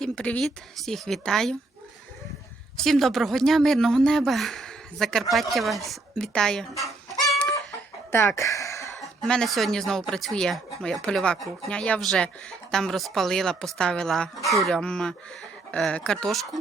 Всім привіт, всіх вітаю. Всім доброго дня, мирного неба. Закарпаття вас вітає. Так, в мене сьогодні знову працює моя польова кухня. Я вже там розпалила, поставила курям е, картошку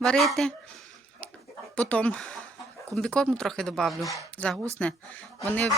варити. Потім комбікорму трохи додавлю, загусне. Вони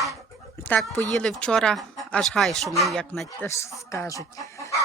так поїли вчора, аж гай шумів, як скажуть.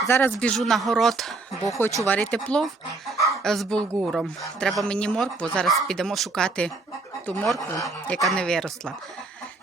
Зараз біжу на город, бо хочу варити плов е, з булгуром. Треба мені моркву. Зараз підемо шукати ту моркву, яка не виросла.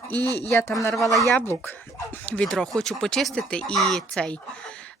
І я там нарвала яблук, відро, хочу почистити і цей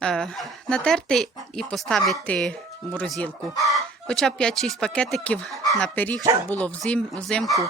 е, натерти і поставити в морозилку. Хоча б 5-6 пакетиків на пиріг, щоб було взим, взимку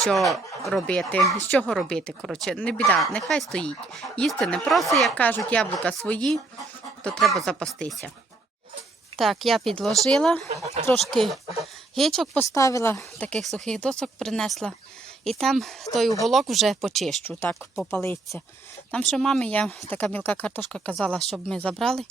що робити. З чого робити? Коротше, не біда, нехай стоїть. Їсти не просить, як кажуть, яблука свої, то треба запастися. Так, я підложила, трошки гічок поставила, таких сухих досок принесла. І там той уголок вже почищу, так попалиться. Там ще мамі я така мілка картошка казала, щоб ми забрали,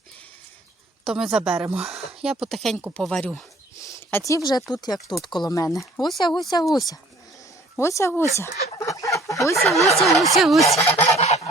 то ми заберемо. Я потихеньку поварю. А ці вже тут, як тут, коло мене. Гуся, гуся, гуся. Гуся, гуся. Гуся, гуся, гуся, гуся.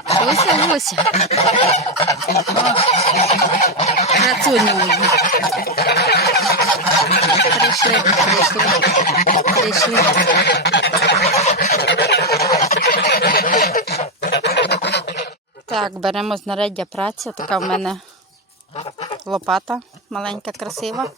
Гуся, гуся. О, Красуні мої. Прийшли, прийшли, прийшли. Так, беремо знаряддя праці. Така в мене лопата маленька, красива.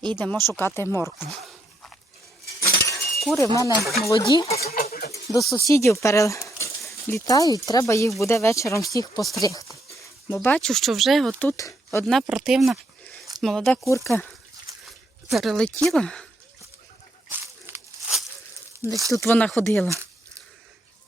І йдемо шукати моркву. Кури в мене молоді, до сусідів перелітають, треба їх буде вечором всіх постригти. Бо бачу, що вже отут одна противна молода курка перелетіла. Десь тут вона ходила.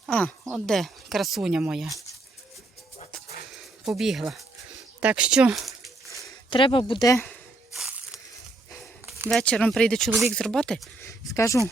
А, от де красуня моя. Побігла. Так що треба буде вечором прийде чоловік з роботи, скажу,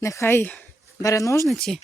нехай бере ножниці,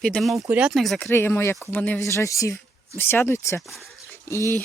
підемо в курятник, закриємо, як вони вже всі сядуться, і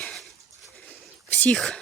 всіх,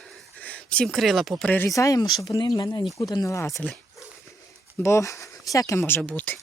всім крила поприрізаємо, щоб вони в мене нікуди не лазили. Бо всяке може бути.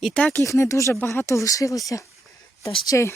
І так їх не дуже багато лишилося, та ще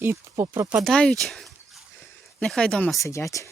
і попропадають, нехай вдома сидять.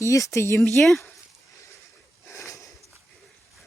Їсти їм є.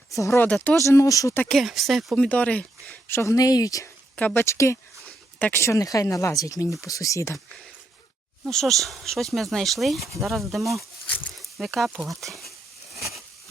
З города теж ношу таке все, помідори, що гниють, кабачки. Так що нехай налазять мені по сусідам. Ну що ж, щось ми знайшли. Зараз будемо викапувати.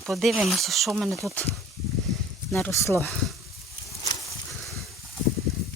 Подивимося, що в мене тут наросло.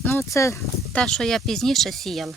Ну, це те, що я пізніше сіяла.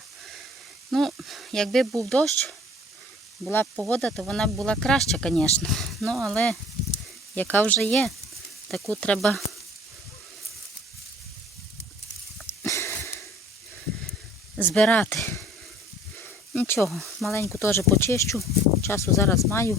Ну, якби був дощ, була б погода, то вона б була краща, звісно. Ну, але яка вже є, таку треба збирати. Нічого, маленьку теж почищу. Часу зараз маю.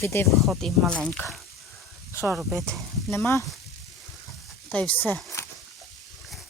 Піде виходить маленька. Що робити? Нема. Та й все.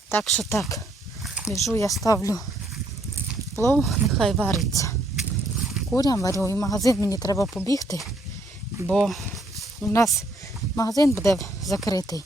Так що так. Біжу, я ставлю плов, нехай вариться курям варю і магазин мені треба побігти, бо у нас магазин буде закритий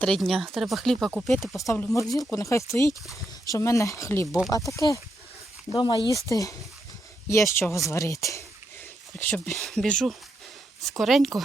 три дня. Треба хліба купити, поставлю в морозилку, нехай стоїть, що в мене хліб був. А таке вдома їсти є з чого зварити. Так що біжу скоренько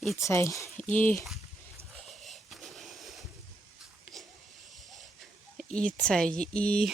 і цей. І і цей. І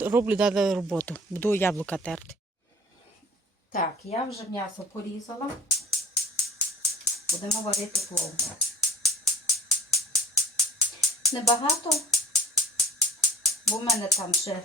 роблю далі роботу. Буду яблука терти. Так, я вже м'ясо порізала. Будемо варити плов. Небагато, бо в мене там ще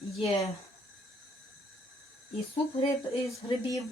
є і суп із грибів,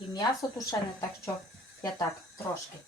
і м'ясо тушене, так що я так трошки.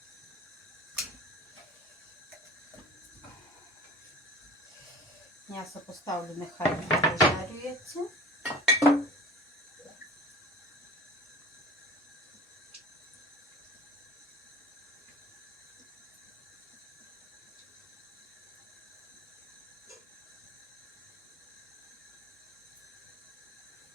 М'ясо поставлю, нехай вижарюється.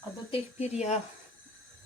А до тих пір я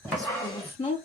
сполосну.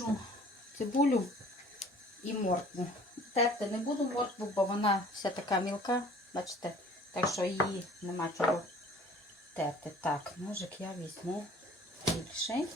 Наріжу цибулю і моркву. Терти не буду моркву, бо вона вся така мілка, бачите, так що її нема чого терти. Так, ножик я візьму більший.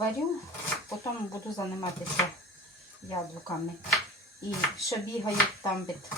Зварю, потім буду займатися яблуками. І ще бігаю там від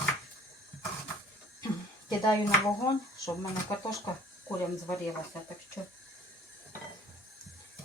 кидаю на вогонь, щоб в мене картошка курям зварилася. Так що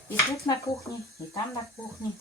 і тут на кухні, і там на кухні.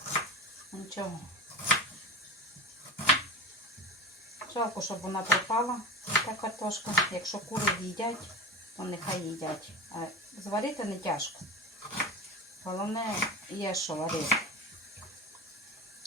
Нічого. Жалко, щоб вона пропала, та картошка. Якщо кури їдять, то нехай їдять. А зварити не тяжко. Головне є, що варити.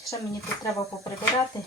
Ще мені тут треба поприбирати.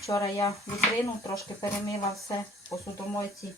Вчора я вітрину трошки перемила все, посудомойці,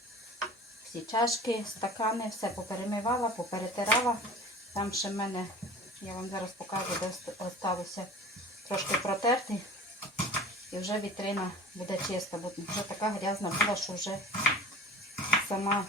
всі чашки, стакани, все поперемивала, поперетирала. Там ще в мене, я вам зараз покажу, де залишилося трошки протерти. І вже вітрина буде чиста, бо вже така грязна була, що вже сама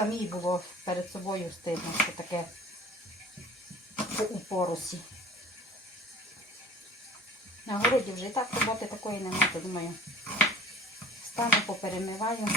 самій було перед собою стидно, що таке у порусі. На городі вже і так роботи такої немає, думаю, стану, поперемиваю.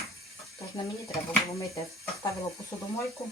Тож на мені треба було мити. Поставила посудомойку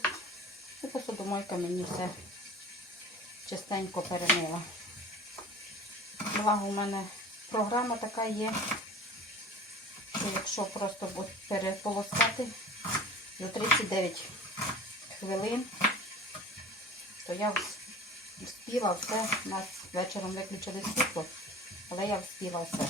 і посудомойка мені все чистенько перемила. Благо у мене програма така є, що якщо просто переполоскати за 39 хвилин, то я вспіла все, у нас вечором виключили світло, але я вспіла все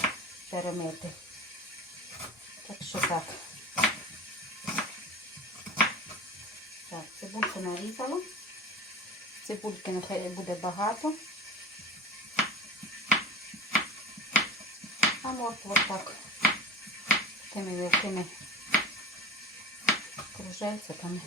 перемити. Так що так. Так, цибульку нарізала. Цибульки нехай буде багато. А моркву так такими мілкими кружельцями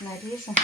наріжу.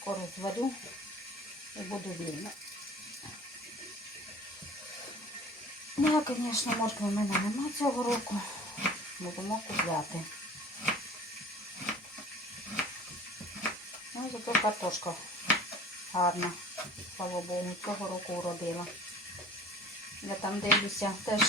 Скоро зварю і буду вільна. Ну, звісно, моркви в мене нема цього року. Будемо купляти. Ну, зато картошка гарна, слава Богу, цього року уродила. Я там дивлюся теж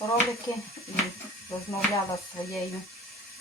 ролики і розмовляла з своєю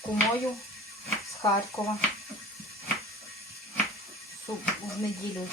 кумою з Харкова. В неділю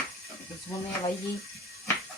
дзвонила їй,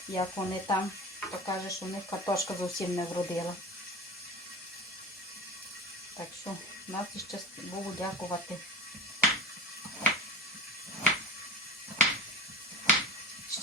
як вони там, то каже, що у них картошка зовсім не вродила. Так що нас ще Богу дякувати.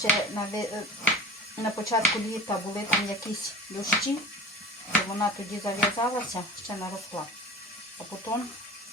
Ще на, на початку літа були там якісь дощі, то вона тоді зав'язалася, ще наросла. А потім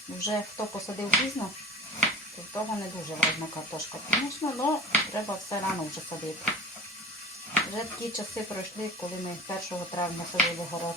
вже хто посадив пізно, то в того не дуже важна картошка. Звісно, але треба все рано вже садити. Вже такі часи пройшли, коли ми 1 травня садили город.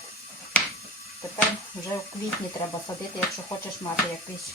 Тепер вже в квітні треба садити, якщо хочеш мати якийсь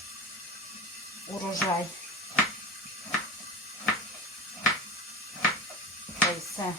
урожай. Й все.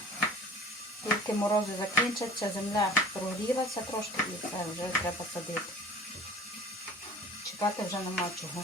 Тільки морози закінчаться, земля прогрілася трошки і все, вже треба садити. Чекати вже нема чого.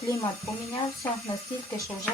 Клімат помінявся настільки, що вже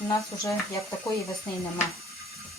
у нас вже як такої весни нема.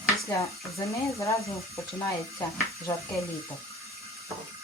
Після зими зразу починається жарке літо.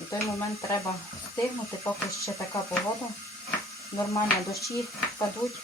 І той момент треба встигнути, поки ще така погода. Нормально дощі впадуть.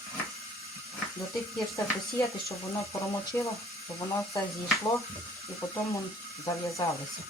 До тих пір все посіяти, щоб воно промочило, щоб воно все зійшло і потім зав'язалося.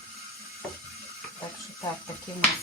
Так що так, такі в нас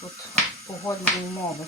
тут погодні умови.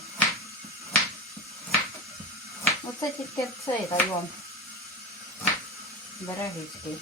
Оце тільки цей район. Берегівський.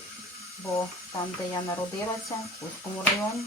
Бо там, де я народилася, в Кузькому районі,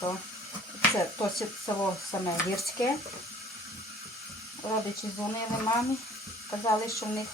то це то село саме гірське. Родичі дзвонили мамі, казали, що в них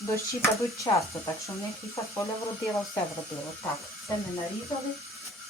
дощі падуть часто, так що в них і фасоля вродила, все вродило. Так, це ми нарізали.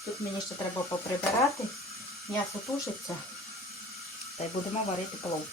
Тут мені ще треба поприбирати. М'ясо тушиться. Та й будемо варити плов.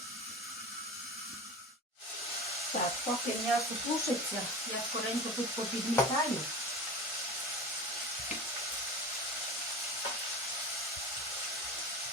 Так, поки м'ясо тушиться, я скоренько тут попідмітаю.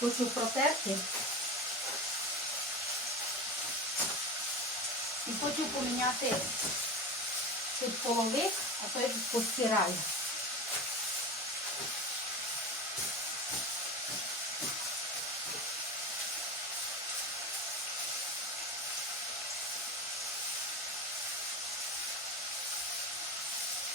Хочу протерти. І хочу поміняти цей половик, а то я тут постираю.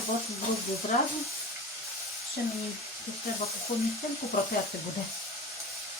Дві роботи зроблю зразу. Ще мені тут треба кухонну стінку протерти буде.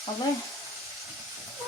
Але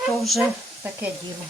то вже таке діло.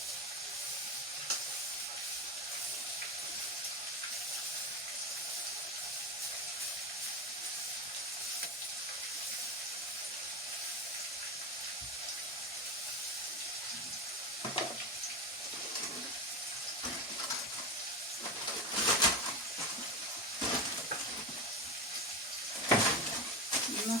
Ну,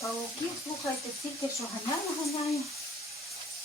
слава. Пауків, слухайте, стільки, що ганяю, ганяю.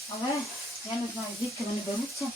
Але я не знаю, звідки вони беруться.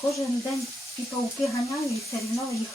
Кожен день ті пауки ганяю і все рівно їх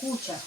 куча.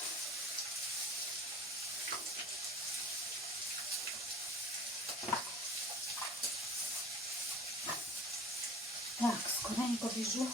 Так, скоренько біжу.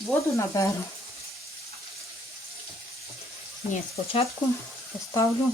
Воду наберу. Ні, спочатку поставлю.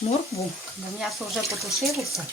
Моркву, бо м'ясо вже потушилося.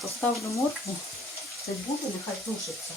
Поставлю моркву, цибулю, нехай тушиться.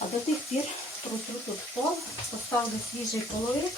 А до тих пір протру тут пол, поставлю свіжий половик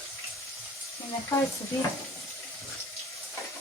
і нехай собі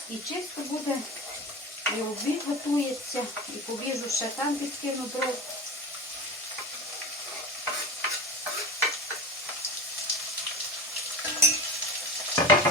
і чисто буде, і обід готується, і побіжу ще там підкину дров.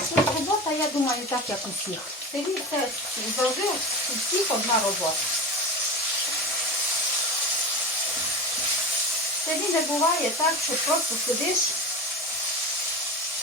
Тут робота, я думаю, так як у всіх. В селі це завжди у всіх одна робота. Селі не буває так, що просто сидиш,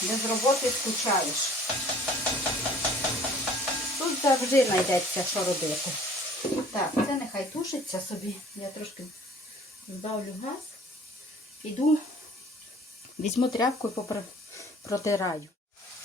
без роботи скучаєш. Тут завжди знайдеться, що робити. Так, це нехай тушиться собі. Я трошки збавлю газ. Іду, візьму тряпку і протираю.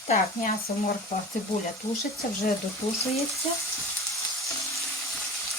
Так, м'ясо, морква, цибуля тушиться, вже дотушується.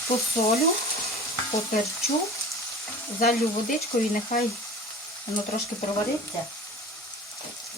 Посолю, поперчу, залю водичкою і нехай воно трошки провариться.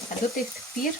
А до тих пір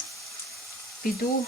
піду,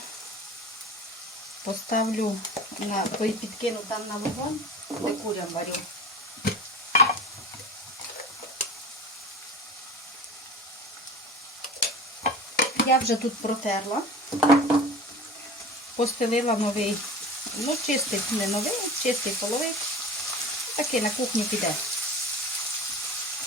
поставлю, на, підкину там на вогонь, де курям варю. Я вже тут протерла, постелила новий, ну чистий, не новий, чистий половик. Такий на кухні піде.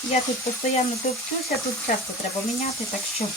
Я тут постійно товчуся, тут часто треба міняти, так що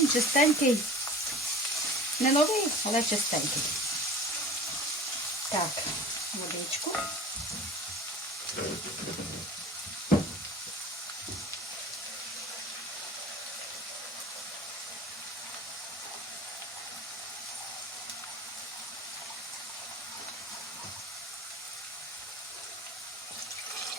Він чистенький. Не новий, але чистенький. Так, водичку.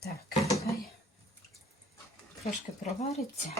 Так, хай трошки провариться,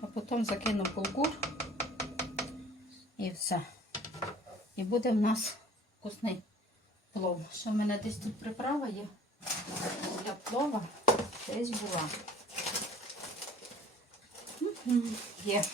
а потім закину булгур і все. І буде в нас вкусний плов. Що в мене десь тут приправа є для плова. Десь була. Є.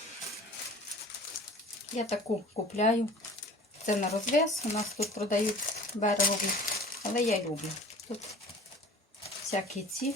Я таку купляю. Це на розвес. У нас тут продають берегові, але я люблю. Тут всякі ці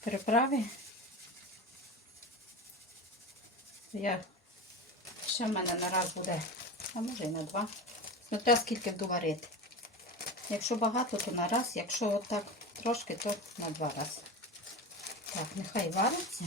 приправи. Я ще в мене на раз буде, а може і на два. Смотря скільки буду варити. Якщо багато, то на раз, якщо отак трошки, то на два рази. Так, нехай вариться.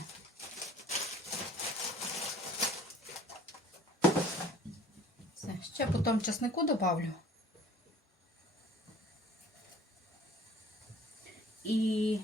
Все, ще потім чеснику добавлю. І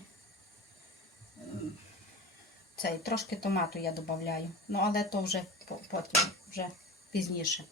цей трошки томату я додаю. Ну, але то вже потім, вже пізніше.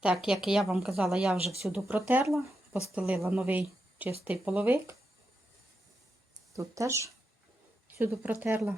Так, як я вам казала, я вже всюди протерла, постелила новий чистий половик. Тут теж всюди протерла.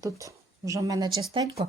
Тут вже в мене чистенько.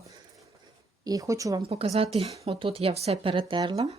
І хочу вам показати, отут я все перетерла,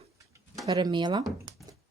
перемила.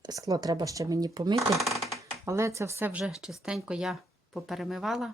Скло треба ще мені помити. Але це все вже чистенько я поперемивала.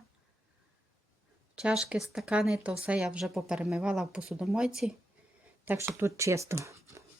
Чашки, стакани, то все я вже поперемивала в посудомойці. Так що тут чисто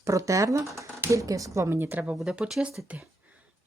протерла. Тільки скло мені треба буде почистити.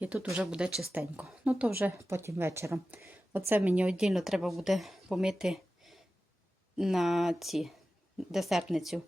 І тут вже буде чистенько. Ну, то вже потім вечором. Оце мені віддільно треба буде помити на ці десертницю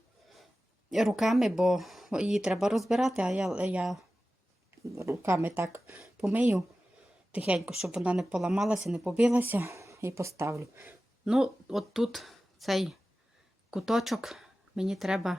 руками, бо її треба розбирати, а я, я руками так помию тихенько, щоб вона не поламалася, не побилася, і поставлю. Ну, от тут цей куточок мені треба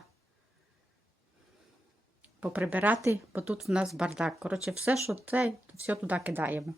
поприбирати, бо тут в нас бардак. Коротше, все, що це, все туди кидаємо.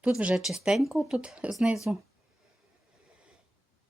Тут вже чистенько, тут знизу.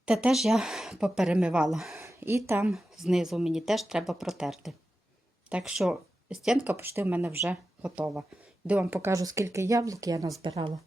Те теж я поперемивала. І там знизу мені теж треба протерти. Так що стінка почти в мене вже готова. Йду вам покажу, скільки яблук я назбирала.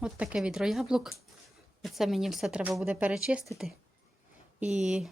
От таке відро яблук. Оце мені все треба буде перечистити і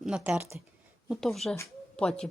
натерти. Ну, то вже потім.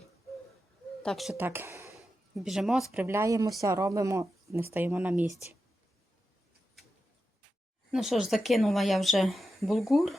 Так що так, біжимо, справляємося, робимо, не стоїмо на місці. Ну що ж, закинула я вже булгур,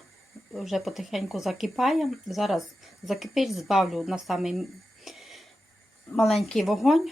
вже потихеньку закипає. Зараз закипить, збавлю на самий маленький вогонь,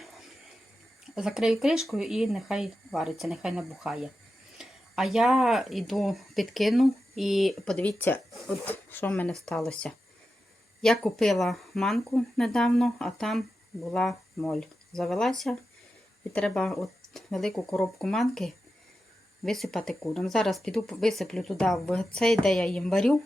закрию кришкою і нехай вариться, нехай набухає. А я йду підкину і подивіться, от що в мене сталося. Я купила манку недавно, а там була моль. Завелася і треба от велику коробку манки висипати курам. Зараз піду висиплю туди в цей, де я їм варю.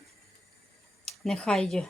Нехай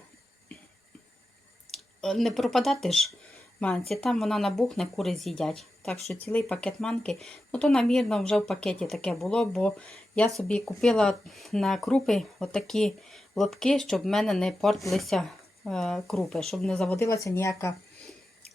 не пропадати ж манці. Там вона набухне, кури з'їдять. Так що цілий пакет манки. Ну, то, намірно, вже в пакеті таке було, бо я собі купила на крупи отакі лотки, щоб в мене не портилися е, крупи, щоб не заводилася ніяка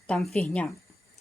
там фігня.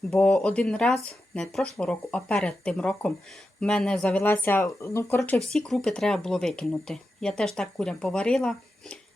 Бо один раз, не прошлого року, а перед тим роком, в мене завелася. Ну, коротше, всі крупи треба було викинути. Я теж так курям поварила,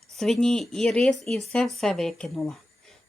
свині і рис, і все-все викинула.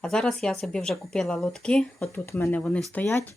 А зараз я собі вже купила лотки. Отут в мене вони стоять.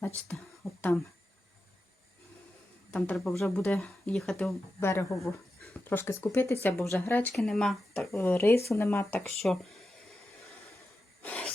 Бачите, от там. Там треба вже буде їхати в берегову трошки скупитися, бо вже гречки нема, рису нема, так що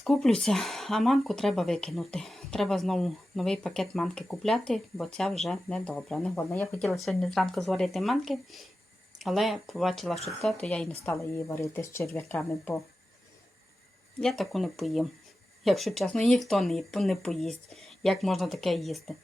скуплюся, а манку треба викинути. Треба знову новий пакет манки купляти, бо ця вже не добра, не годна. Я хотіла сьогодні зранку зварити манки, Але побачила, що то, то я і не стала її варити з черв'яками, бо я таку не поїм. Якщо чесно, ніхто не, поїсть. Як можна таке їсти?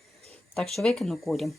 Так що викину курям.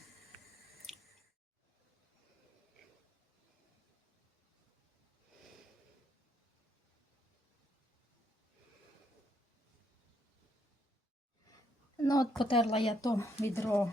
Потерла я то відро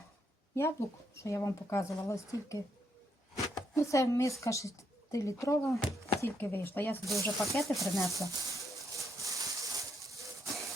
яблук, що я вам показувала, стільки. Ну, це миска 6-літрова, стільки вийшла. Я собі вже пакети принесла.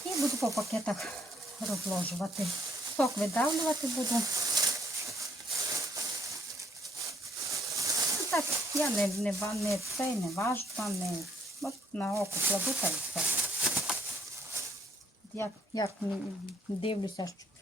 І буду по пакетах розложувати. Сок видавлювати буду. Ну, Так, я не, не, не цей, не важу, там не. От на око кладу та і все. Як, як дивлюся, що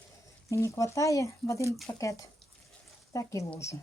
мені вистачає в один пакет, так і ложу.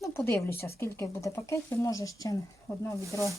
Ну, подивлюся, скільки буде пакетів, може ще одне відро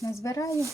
назбираю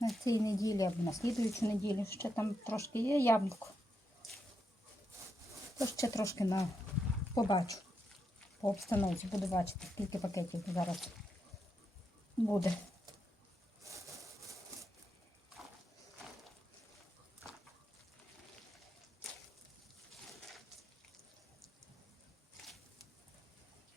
на цій неділі або на слідуючу неділю. Ще там трошки є яблук. То ще трошки на побачу по обстановці, буду бачити, скільки пакетів зараз буде.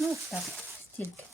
Ну, ось так, стільки.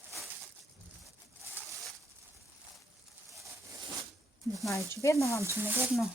Не знаю, чи видно вам, чи не видно.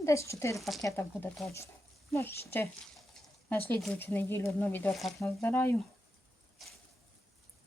Десь 4 пакета буде точно. Може ще на слідуючу неділю одну відео так назбираю,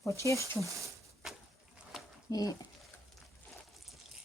почищу і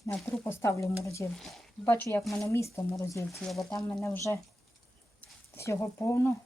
на тру поставлю морозилку. Бачу, як в мене місто в морозилці, бо там в мене вже всього повно.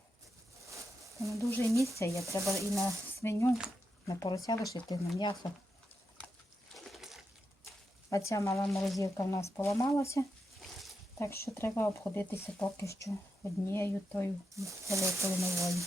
Тому дуже і місця є. Треба і на свиню, на порося лишити, на м'ясо. А ця мала морозилка в нас поламалася. Так що треба обходитися поки що однією тою великою новою.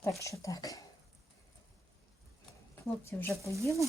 Так що так. Хлопці вже поїли.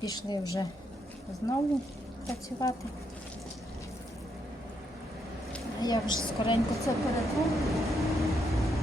Пішли вже знову працювати. Я вже скоренько це перетру.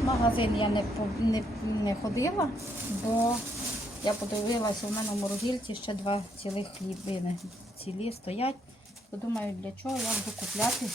Магазин я не, не, не ходила, бо я подивилася, у мене в морозильці ще два цілих хлібини цілі стоять. Подумаю, для чого я буду купляти,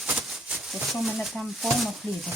якщо в мене там повно хліба.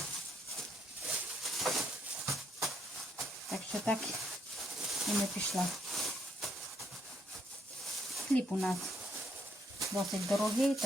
Так що так і не пішла. Хліб у нас досить дорогий,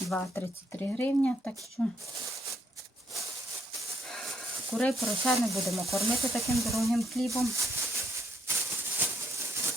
32-33 гривня, так що курей порося не будемо кормити таким дорогим хлібом.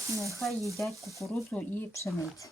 Нехай їдять кукурудзу і пшеницю.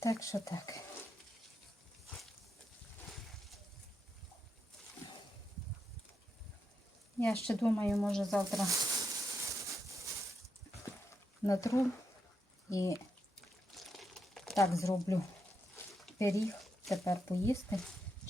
Так що так. Я ще думаю, може завтра натру і так зроблю пиріг тепер поїсти.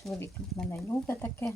Чоловік мене любить таке.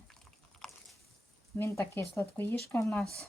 Він такий сладкоїжка в нас.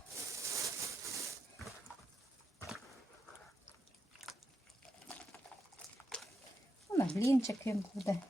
Ну, На глінчики буде,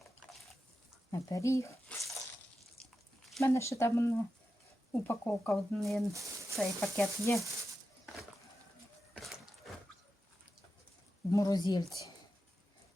на пиріг. У мене ще там ну, упаковка, один цей пакет є морозильці.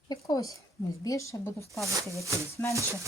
Якогось ну, більше буду ставити, в якийсь менше.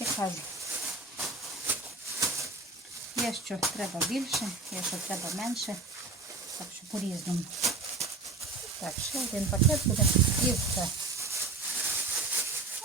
Я кажу, є що треба більше, є що треба менше. Так що по-різному. Так, ще один пакет буде і все.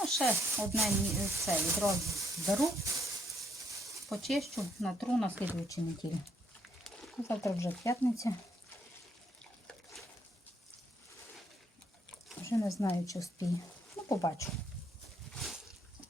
Ну, ще одне це відро зберу, почищу, натру на слідуючу неділю. Завтра вже п'ятниця. Не знаю, чи успію. Ну, побачу.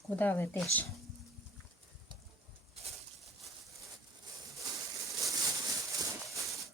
Куди летиш?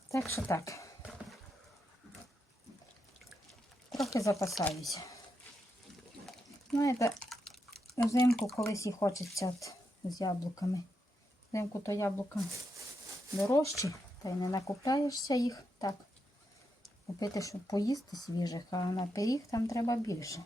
Так що так. Трохи запасаюся. Знаєте, взимку колись і хочеться от з яблуками. Взимку то яблука дорожчі, та й не накупляєшся їх так. Купити, щоб поїсти свіжих, а на пиріг там треба більше.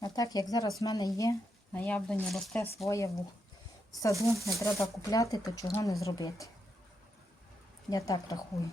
А так, як зараз в мене є, на яблуні росте своє в саду, не треба купляти, то чого не зробити. Я так рахую.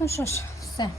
Ну що ж, все.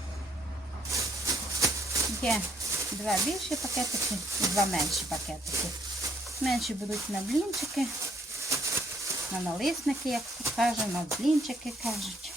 Є два більші пакетики і два менші пакетики. Менші будуть на блінчики, на налисники, як то каже, на блінчики кажуть.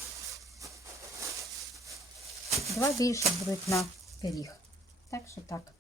Два більше будуть на пиріг. Так що так.